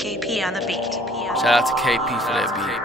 KP on the beat. Shout out to KP for that beat.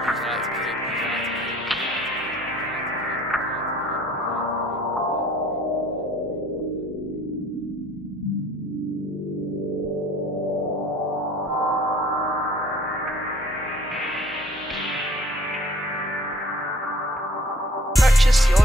Purchase your